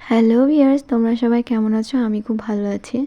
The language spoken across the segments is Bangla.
হ্যালো ভিয়ার্স তোমরা সবাই কেমন আছো? আমি খুব ভালো আছি।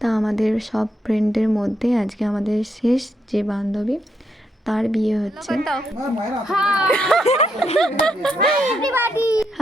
তা আমাদের সব ফ্রেন্ডদের মধ্যে আজকে আমাদের শেষ যে বান্ধবী তার বিয়ে হচ্ছে।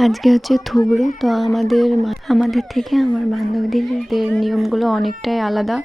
আজকে হচ্ছে থুবড়ো। তো আমাদের আমাদের থেকে আমার বান্ধবীদের নিয়মগুলো অনেকটাই আলাদা।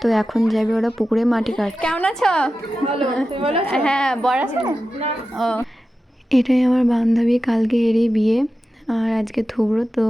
তো এখন যাবে ওরা পুকুরে মাটি কাটতে। কেমন আছো? হ্যাঁ বড় আছে? ও। এটাই আমার বান্ধবী কালকে এরই বিয়ে আর আজকে থুবড়ো তো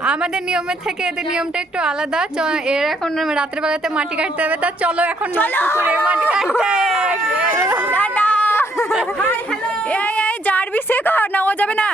আমাদের নিয়মের থেকে এদের নিয়মটা একটু আলাদা। চ- এর এখন রাতের বেলাতে মাটি কাটতে হবে তা চলো এখন পুকুরে মাটি কাটতে। টাটা। এই এই জারবি শেখো না ও যাবে না?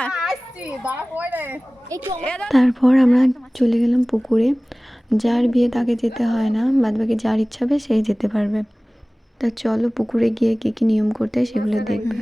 তারপর আমরা চলে গেলাম পুকুরে। যার বিয়ে তাকে যেতে হয় না বাদবাকি যার ইচ্ছা হবে সেই যেতে পারবে। তা চলো পুকুরে গিয়ে কি কি নিয়ম করতে হয় সেগুলো দেখবে।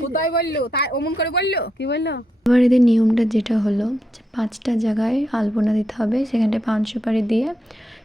কোথায় বলল? তাই অমন করে বলল? কি বলল? এবার এদের নিয়মটা যেটা হলো যে পাঁচটা জায়গায় আলপনা দিতে হবে সেখানটায় পান সুপারি দিয়ে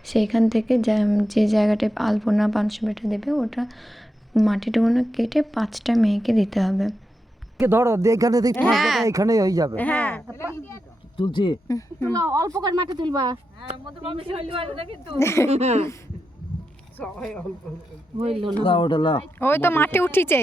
সেইখান থেকে যে জায়গাটায় আলপনা পান সুপারিটা দেবে ওটা মাটিটুকুনো কেটে পাঁচটা মেয়েকে দিতে হবে। কে ধরো এখানে দেখি পাঁচ টাকা এখানেই হয়ে যাবে। হ্যাঁ। তুলছি। অল্প করে মাটি তুলবা। লাও ওই তো মাটি উঠিছে।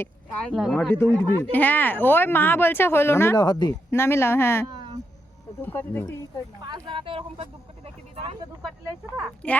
মাটি তো উঠবি। হ্যাঁ ওই মা বলছে হলো না। আমি লাও হাত দি নামিলাম হ্যাঁ।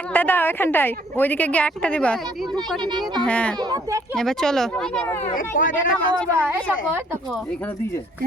একটা দাও এখানটায় ওইদিকে গিয়ে একটা দিবা। হ্যাঁ এবার চলো।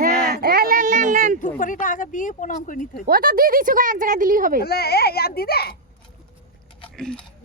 হ্যাঁ। ওটা দিয়ে দিচ্ছ এক জায়গায় দিলেই হবে।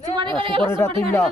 সুপারিটা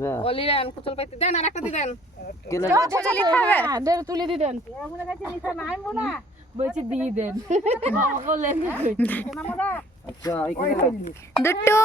হ্যাঁ বলিলেন কুচল পাইতে দেন আর একটা দিয়ে দেন। কেলে ছোট লিখতে হবে। হ্যাঁ, দেন তুলে বলছি দেন। আচ্ছা এখানে দুট্টু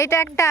এইটা একটা।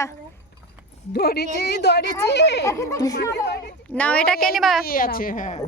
নাও এটা কে নিবা।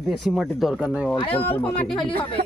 বেশি মাটির দরকার নাই অল্প অল্প মাটি। হলেই হবে।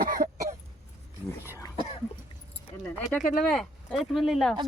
সুপারি বলছি যাব না।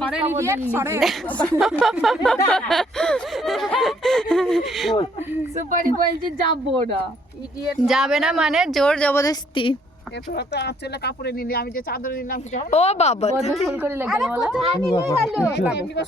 যাবে না মানে জোর জবরদস্তি। এত এত চলে কাপড়ে নিলি আমি যে চাদর নিলাম কিছু ও বাবা এমনি করে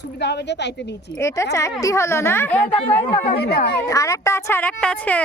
সুবিধা হবে যে তাইতে নিয়েছি। এটা চারটি হলো না? আর একটা আছে আর একটা আছে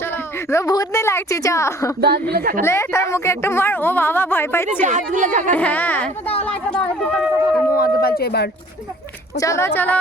চলো। ও ভূত নেই লাগছে চ লে তার মুখে একটু মার ও বাবা ভয় হ্যাঁ। পাইছো এবার। চলো চলো।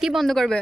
কি বন্ধ করবে?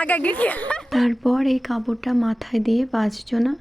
আগে আগে কি? তারপর এই কাপড়টা মাথায় দিয়ে পাঁচজনা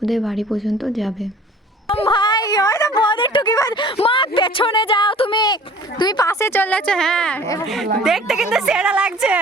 ওদের বাড়ি পর্যন্ত যাবে। মা, পেছনে যাও তুমি। তুমি পাশে চলেছো হ্যাঁ। দেখতে কিন্তু সেরা লাগছে।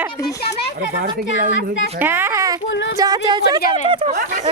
হ্যাঁ হ্যাঁ। চল চল চল।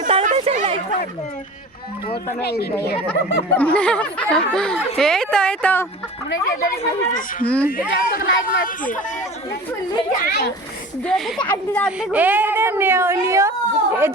তাড়াতাড়ি চল। এই তো এই তো।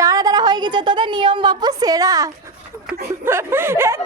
দাঁড়া দাঁড়া, হয়ে গেছে। তোদের নিয়ম বাপু সেরা।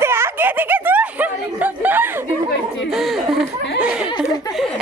দেখ এদিকে তুই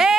এ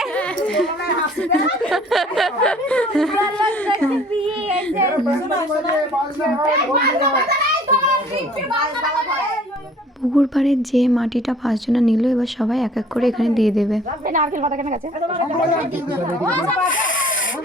পুকুর পাড়ে যে মাটিটা পাঁচজনা নিল এবার সবাই এক এক করে এখানে দিয়ে দেবে।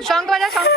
শঙ্খ বাজা শঙ্খ।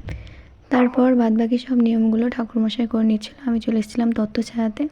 তারপর বাদবাকি সব নিয়মগুলো ঠাকুরমশাই করে নিচ্ছিল। আমি চলে এসেছিলাম তত্ত্ব ছায়াতে।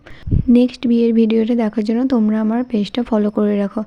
নেক্সট বিয়ের ভিডিওটা দেখার জন্য তোমরা আমার পেজটা ফলো করে রাখো।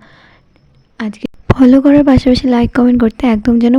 আজকে ফলো করার পাশাপাশি লাইক কমেন্ট করতে একদম যেন